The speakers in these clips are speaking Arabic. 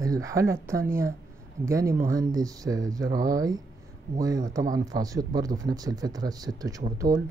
الحالة التانية جاني مهندس آه، زراعي وطبعا اسيوط برضه في نفس الفترة الست شهور دول.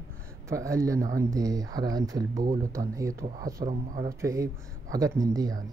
فقال لي أنا عندي حرقان في البول وتنقيط وحصرة ومعرفش إيه وحاجات من دي يعني.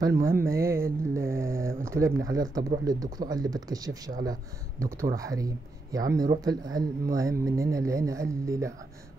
فالمهم إيه ال- قلت له يا ابن حلال طب روح للدكتور. قال لي بتكشفش على دكتورة حريم. يا عمي روح المهم من هنا لهنا قال لي لا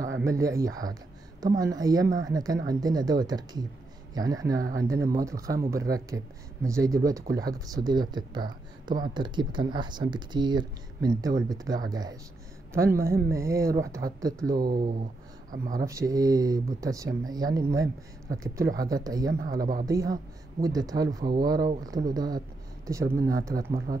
أعمل لي أي حاجة. طبعا أيامها إحنا كان عندنا دواء تركيب. يعني إحنا عندنا المواد الخام وبنركب. مش زي دلوقتي كل حاجة في الصيدلية بتتباع. طبعا التركيب كان أحسن بكتير من الدواء اللي بتباع جاهز. فالمهم إيه رحت حطيت له معرفش إيه بوتاسيوم. يعني المهم ركبت له حاجات أيامها على بعضيها واديتها له فوارة وقلت له ده تشرب منها ثلاث مرات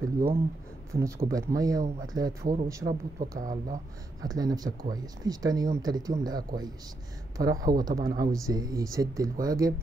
في اليوم في نص كوباية مية وهتلاقيها تفور واشرب وتوكل على الله. هتلاقي نفسك كويس. فيش تاني يوم تالت يوم لقاه كويس. فراح هو طبعا عاوز يسد الواجب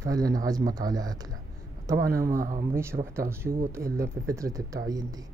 فقال أنا عازمك على أكلة. طبعا أنا ما عمريش رحت اسيوط إلا في فترة التعيين دي.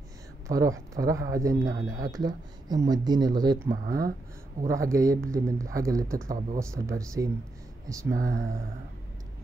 فرحت فراح عزمني على أكلة اما اديني الغيط معاه وراح جايب لي من الحاجة اللي بتطلع بوسط البرسيم اسمها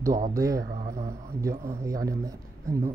ضعضيع يعني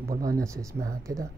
والله ناس اسمها كده.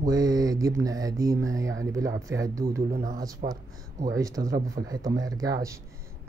وجبنة قديمة يعني بيلعب فيها الدود ولونها أصفر وعيش تضربه في الحيطة ما يرجعش.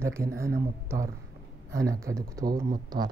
لكن أنا مضطر. أنا كدكتور مضطر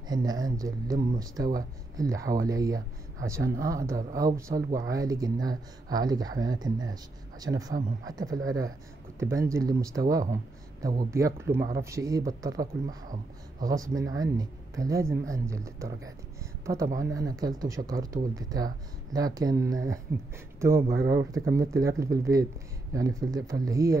إن أنزل للمستوى اللي حواليا عشان أقدر أوصل وأعالج الناس أعالج حياة الناس عشان أفهمهم. حتى في العراق كنت بنزل لمستواهم. لو بياكلوا معرفش إيه بضطر أكل معهم غصب عني فلازم أنزل للدرجة دي. فطبعا أنا أكلت وشكرت والبتاع لكن توبة رحت كملت الأكل في البيت. يعني فاللي هي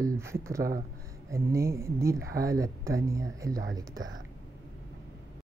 الفكرة إن دي الحالة التانية اللي عالجتها.